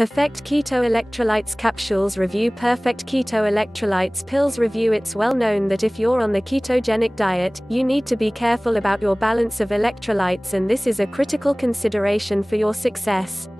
Perfect Keto Electrolytes Capsules Review Perfect Keto Electrolytes Pills Review It's well known that if you're on the ketogenic diet, you need to be careful about your balance of electrolytes, and this is a critical consideration for your success.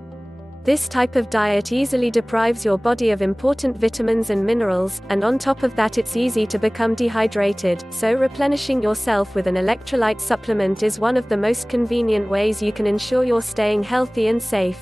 This type of diet easily deprives your body of important vitamins and minerals, and on top of that, it's easy to become dehydrated, so replenishing yourself with an electrolyte supplement is one of the most convenient ways you can ensure you're staying healthy and safe.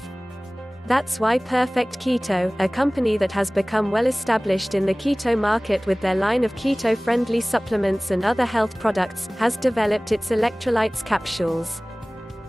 That's why Perfect Keto, a company that has become well established in the keto market with their line of keto friendly supplements and other health products, has developed its electrolytes capsules.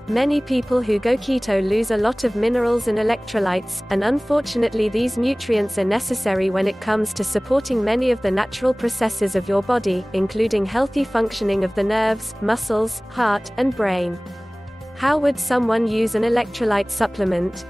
Many people who go keto lose a lot of minerals and electrolytes, and unfortunately, these nutrients are necessary when it comes to supporting many of the natural processes of your body, including healthy functioning of the nerves, muscles, heart, and brain. How would someone use an electrolyte supplement?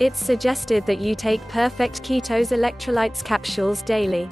It's suggested that you take Perfect Keto's electrolytes capsules daily.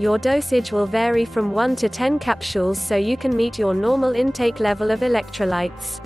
Your dosage will vary from 1 to 10 capsules so you can meet your normal intake level of electrolytes.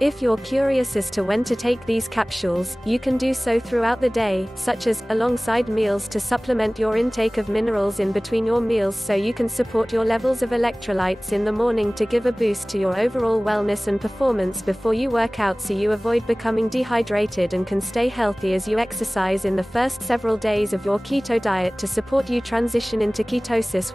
If you're curious as to when to take these capsules, you can do so throughout the day, such as alongside meals to supplement your intake of minerals in between your meals so you can support your levels of electrolytes in the morning to give a boost to your overall wellness and performance before you work out so you avoid becoming dehydrated and can stay healthy as you exercise in the first several days of your keto diet to support you transition into ketosis.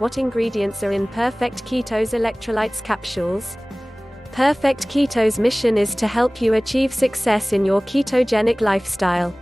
What ingredients are in Perfect Keto's electrolytes capsules? Perfect Keto's mission is to help you achieve success in your ketogenic lifestyle.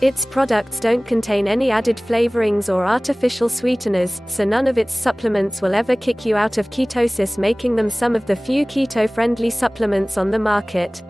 Its products don't contain any added flavorings or artificial sweeteners, so none of its supplements will ever kick you out of ketosis, making them some of the few keto friendly supplements on the market.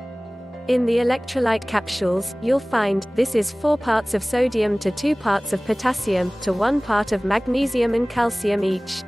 In the electrolyte capsules, you'll find this is 4 parts of sodium to 2 parts of potassium to 1 part of magnesium and calcium each.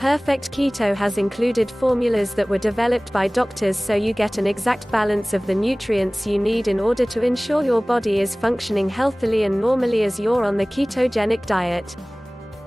Perfect Keto has included formulas that were developed by doctors so you get an exact balance of the nutrients you need in order to ensure your body is functioning healthily and normally as you're on the ketogenic diet.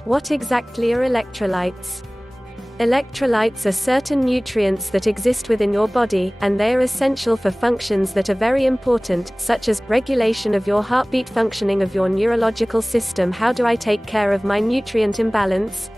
What exactly are electrolytes? Electrolytes are certain nutrients that exist within your body, and they are essential for functions that are very important, such as regulation of your heartbeat, functioning of your neurological system. How do I take care of my nutrient imbalance?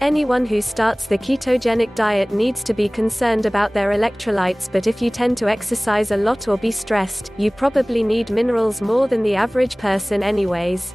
Anyone who starts the ketogenic diet needs to be concerned about their electrolytes, but if you tend to exercise a lot or be stressed, you probably need minerals more than the average person, anyways.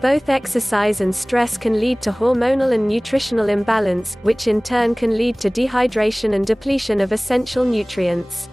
Both exercise and stress can lead to hormonal and nutritional imbalance, which in turn can lead to dehydration and depletion of essential nutrients.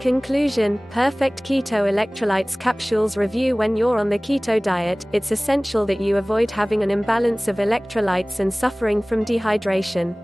Conclusion Perfect Keto Electrolytes Capsules Review When you're on the keto diet, it's essential that you avoid having an imbalance of electrolytes and suffering from dehydration.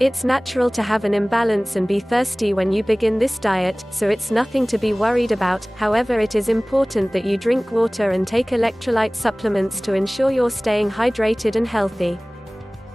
It's natural to have an imbalance and be thirsty when you begin this diet, so it's nothing to be worried about. However, it is important that you drink water and take electrolyte supplements to ensure you're staying hydrated and healthy.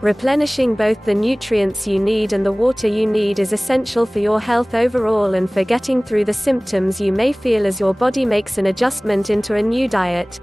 Replenishing both the nutrients you need and the water you need is essential for your health overall and for getting through the symptoms you may feel as your body makes an adjustment into a new diet.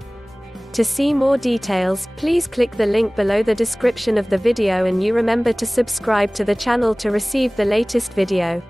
To see more details, please click the link below the description of the video and you remember to subscribe to the channel to receive the latest video.